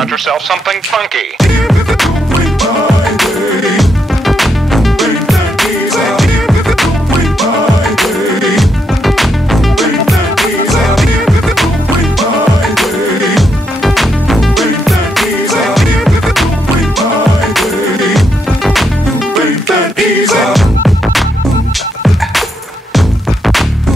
Got yourself something funky.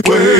Wait.